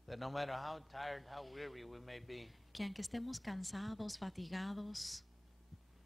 that no matter how tired, how weary we may be, que aunque estemos cansados, fatigados,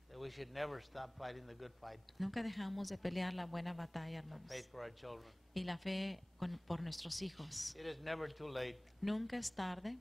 that we should never stop fighting the good fight, nunca dejamos de pelear la buena batalla, hermanos. faith for our children. Y la fe con- por nuestros hijos. It is never too late Nunca es tarde.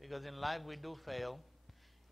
because in life we do fail,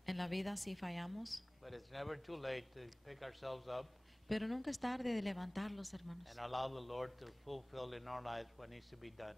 En la vida sí fallamos, but it's never too late to pick ourselves up pero nunca es tarde de levantarlos, hermanos. and allow the Lord to fulfill in our lives what needs to be done.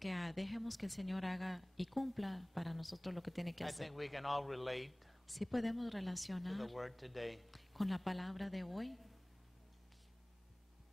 Que ah, dejemos que el Señor haga y cumpla para nosotros lo que tiene que I hacer. think we can all relate Sí podemos to the relacionar word today. con la palabra de hoy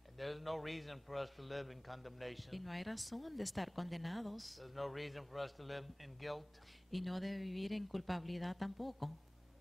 And there's no reason for us to live in y condemnation. no hay razón de estar condenados There's no reason for us to live in guilt y no de vivir en culpabilidad tampoco.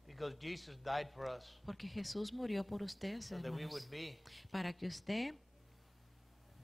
because Jesus died for us Porque Jesús murió por ustedes, so that we hermanos, would be para que usted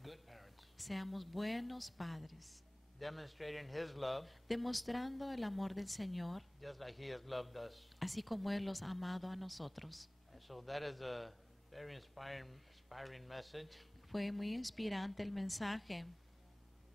good parents, seamos buenos padres, demonstrating His love demostrando el amor del Señor, just like He has loved us. así como Él los ha amado a nosotros. And so that is a very inspiring, inspiring message Fue muy inspirante el mensaje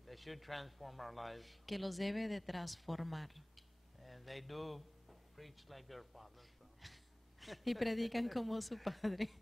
that should transform our lives. que los debe de transformar. And they do preach like their father. So. Y predican como su Padre.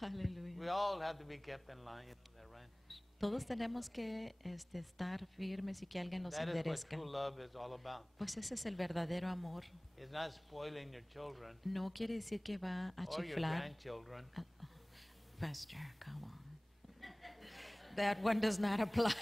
We Aleluya. all have to be kept in line, you know that, right? Todos tenemos que este, estar firmes y que alguien nos That is what enderezca. true love is all about. Pues ese es el verdadero amor. It's not spoiling your children No quiere decir que va a or your chiflar. grandchildren. Ah, ah. Pastor, come on. That one does not apply.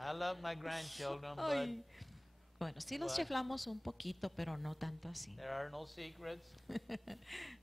I love my grandchildren, but Ay. Bueno, sí los But- chiflamos un poquito, pero no tanto así. there are no secrets.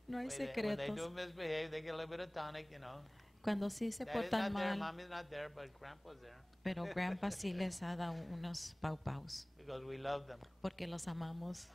No hay When they, when they do secretos. misbehave, they get a little bit of tonic, you know. Cuando sí se portan there, mal, mommy's not there, but grandpa's there pero grandpa sí les ha dado unos pau paus, because we love them. porque los amamos.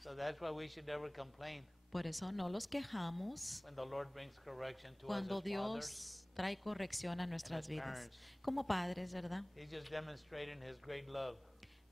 So that's why we should never complain Por eso no los quejamos when the Lord brings correction to cuando us fathers Dios trae corrección a nuestras as vidas. parents. Como padres, ¿verdad? He's just demonstrating His great love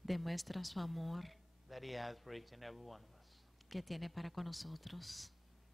Demuestra su amor that He has for each and every one of us. que tiene para con nosotros.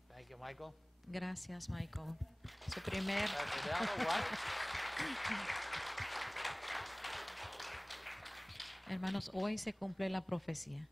Thank you, Michael. Gracias, Michael. Su primer, hermanos, hoy se cumple la profecía.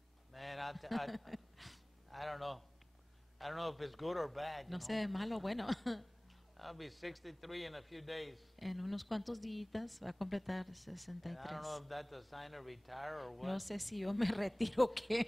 No sé de malo o bueno. I'll be 63 in a few days. En unos cuantos días va a completar And 63. I don't know if that's a sign of retire or what. No sé si yo me retiro o qué.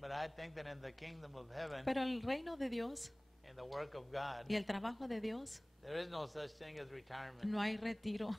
But I think that in the kingdom of heaven, Pero el reino de Dios in the work of God, y el trabajo de Dios, there is no such thing as retirement. no hay retiro.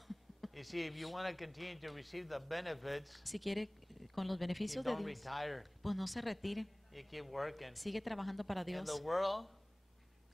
You see, if you want to continue to receive the benefits, Si quiere con los beneficios de don't Dios, retire. pues no se retire. You keep working. Sigue trabajando para In Dios. the world,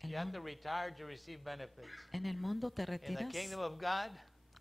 El you have to retire to receive benefits. en el mundo te In the retiras. kingdom of God,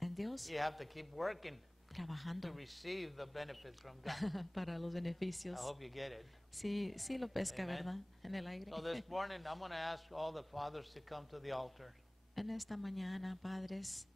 En Dios you have to keep working trabajando para los I beneficios. hope you get it. Sí, sí lo pesca, Amen. ¿verdad? En el aire. So this morning, I'm going to ask all the fathers to come to the altar. En esta mañana, padres,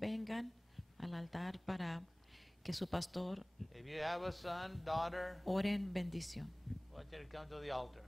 vengan al altar para que su pastor If you have a son, daughter, ore en bendición. I want you to come to the altar.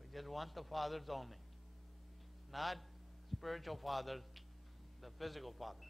We just want the fathers only, not spiritual fathers, the physical fathers.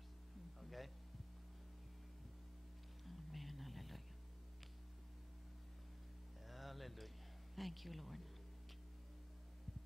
Hallelujah. Thank you, Lord.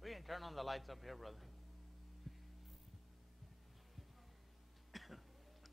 We can turn on the lights up here, brother.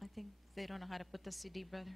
I think they don't know how to put the CD, brother.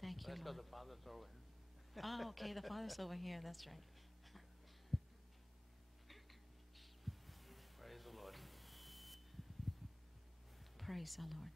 Thank you, That's because Lord. the fathers over here. Oh, okay, the father's over here, that's right. Praise the Lord. Praise the Lord.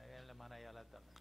Ahí en la mano Ayala también.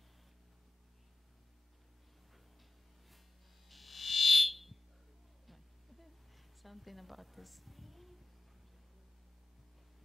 About this.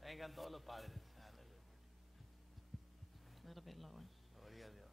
Vengan todos los padres. A little bit lower. Gloria a Dios.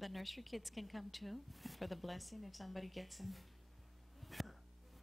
The nursery kids can come too for the blessing if somebody gets them.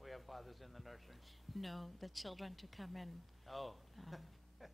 We have fathers in the nursery. No, the children to come in. Oh, um,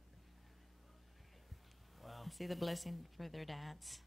wow. see the blessing for their dads.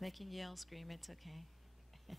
They can yell, scream, it's okay.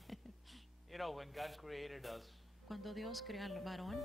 You know, when God created us Cuando Dios creó al varón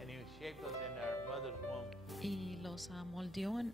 and He shaped us in our mother's womb, y los ah, moldeó, en-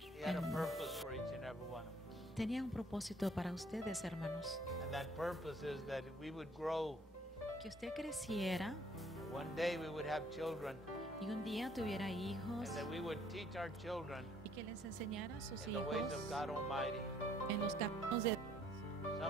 He had a purpose for each and every one of us. tenía un propósito para ustedes, hermanos. And that purpose is that we would grow. Que usted creciera One day we would have children, y un día tuviera hijos and that we would teach our children y que les enseñara a sus in the ways hijos of God Almighty. en los caminos de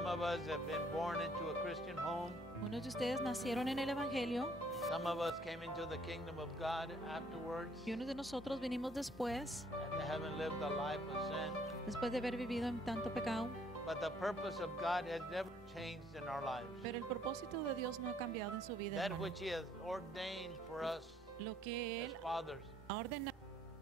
of us have been born into a Christian home. Unos de ustedes nacieron en el Evangelio Some of us came into the kingdom of God afterwards y unos de nosotros vinimos después, and haven't lived a life of sin. después de haber vivido en tanto pecado. But the purpose of God has never changed in our lives. Pero el propósito de Dios no ha cambiado en su vida. That hermano. which He has ordained for us Lo que as Él fathers ha ordenado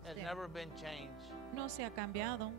has never been changed. no se ha cambiado.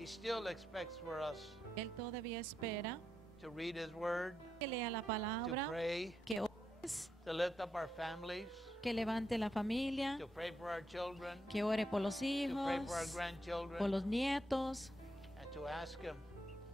He still expects for us Él todavía espera to read His Word, que lea la to palabra, pray, que ores, to lift up our families, que levante la familia, to pray for our children, que ore por los to pray hijos, for our por grandchildren, los nietos and to ask Him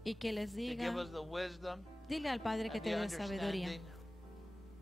y que les to diga, give us the wisdom dile al Padre que te dé sabiduría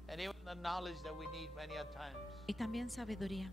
and even the knowledge that we need many a times y también sabiduría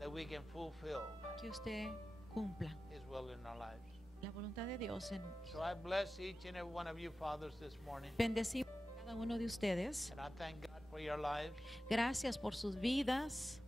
that we can fulfill que usted cumpla His will in our lives. La voluntad de Dios en So I bless each and every one of you fathers this morning, bendecimos a cada uno de ustedes. and I thank God for your lives. Gracias por sus vidas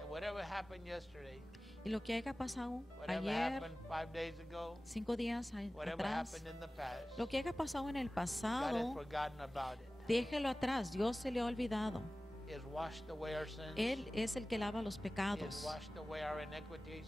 And whatever happened yesterday, y lo que haya pasado whatever ayer, happened five days ago, cinco días a- whatever atrás, happened in the past, lo que haya pasado en el God has pasado, forgotten about it. déjelo atrás. Dios se le ha olvidado. He has washed away our sins. Él es el que lava los He has pecados. washed away our iniquities.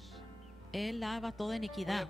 Él lava toda We iniquidad.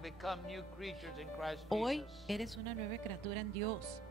Hoy eres una nueva criatura en Dios.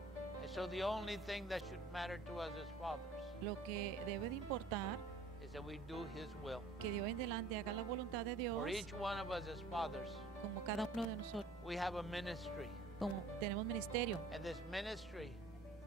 Lo que debe de importar is that we do His will. que de hoy en adelante haga la voluntad de Dios For each one of us as fathers, como cada uno de nosotros. we have a ministry. Como tenemos ministerio. And this ministry,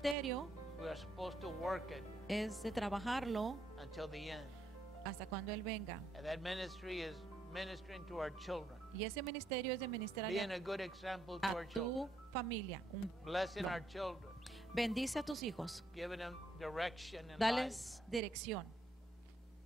Ministerio we are supposed to work it es de trabajarlo until the end. hasta cuando Él venga. And that ministry is ministering to our children, Y ese ministerio es de ministrar being a good example to a our children, tu familia. Un- blessing our children, Bendice a tus hijos. giving them direction in life, Dales dirección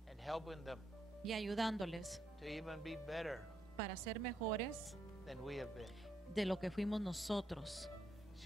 and helping them y ayudándoles to even be better para ser mejores than we have been. de lo que fuimos nosotros.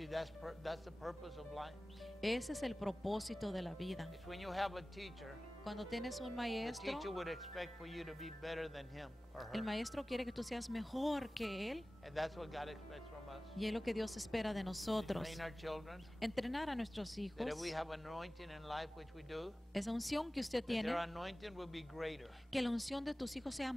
See, that's the purpose of life. Ese es el propósito de la vida. It's when you have a teacher, Cuando tienes un the maestro, teacher would expect for you to be better than him or el maestro quiere que tú seas mejor que él And that's what God expects from us. y es lo que Dios espera de nosotros. Train our children Entrenar a nuestros hijos. that if we have anointing in life, which we do, Esa unción que usted their tiene, anointing will be greater que la unción de tus hijos sea in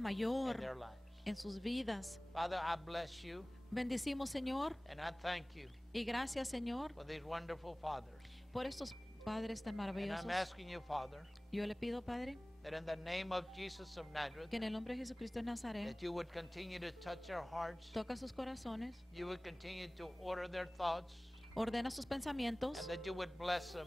mayor their lives. en sus vidas. Father, I bless you Bendecimos, Señor, and I thank you y gracias, Señor, for these wonderful fathers por estos padres tan And maravillosos. I'm asking you, Father, Yo le pido, Padre, that in the name of Jesus of Nazareth, que en el nombre de Jesucristo de Nazaret that you would continue to touch their hearts, toca sus corazones, you would continue to order their thoughts, ordena sus pensamientos, and that you would bless them,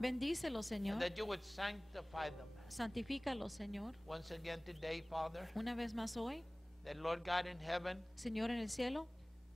bendícelos, Señor, that you would sanctify them. santifícalos, Señor. Once again today, Father, Una vez más hoy, that Lord God in heaven, Señor en el cielo,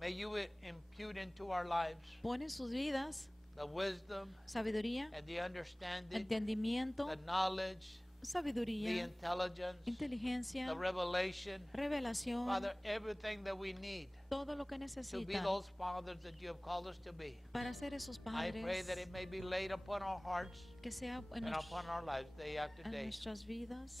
may you impute into our lives pon en sus vidas the wisdom sabiduría, and the understanding, entendimiento, the knowledge, sabiduría, the intelligence, inteligencia, the revelation, revelación, Father, everything that we need todo lo que to be those fathers that you have called us to be. para ser esos I pray padres that it may be laid upon our hearts que sea en, and upon our lives day after en day. nuestras vidas.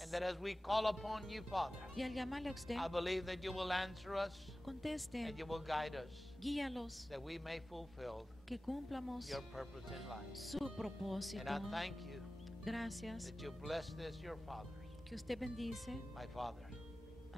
And that as we call upon you, Father, Y al llamarle a usted, I believe that you will answer us conteste, and you will guide us, guíalos, that we may fulfill que cumplamos your purpose in life. su propósito. And I thank you Gracias that you bless this, your fathers, que usted bendice my Father,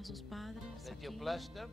a sus padres that you bless them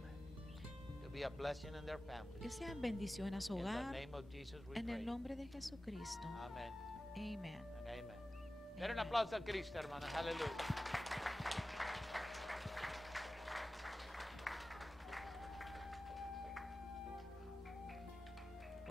be a blessing in their que sean bendición a su In the hogar, name of Jesus we en el nombre de Jesucristo. Amen Amen. and amen. Un aplauso a Cristo, hermanos. Aleluya.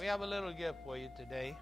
We have a little gift for you today.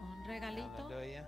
Un regalito. Hallelujah.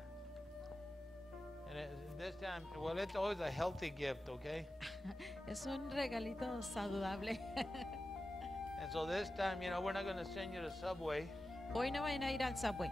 And it- this time, well, it's always a healthy gift, okay? Es un regalito saludable. And so this time, you know, we're not going to send you to Subway. Hoy no van a ir al Subway.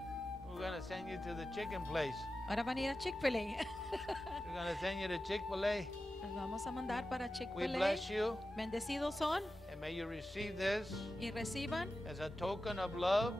We're going to send you to the chicken place. Ahora van a ir a Chick-fil-A. We're going to send you to Chick fil A. Los vamos a mandar para We Chick-fil-A. bless you, Bendecidos son and may you receive this y reciban as a token of love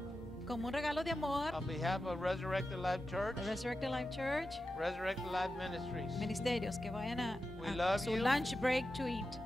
como un regalo de amor on behalf of Resurrected Life Church, Resurrected Life Church, Resurrected Life Ministries. ministerios que vayan a, We a love su you. lunch break to eat.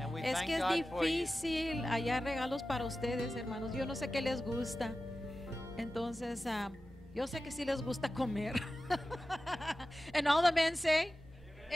And we Es thank que es God difícil hallar regalos para ustedes, hermanos. Yo no sé qué les gusta. Entonces, ah, yo sé que sí les gusta comer. And all the men say,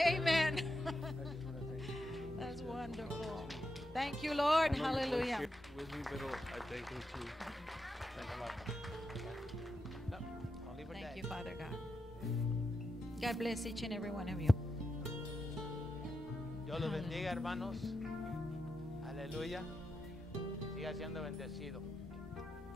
Amen. That's wonderful. Thank you, Lord. I know you Hallelujah. You, Father God. God bless each and every one of you. Dios los bendiga, hermanos. Aleluya. Siga siendo bendecido.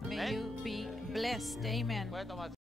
May you be blessed. Amen.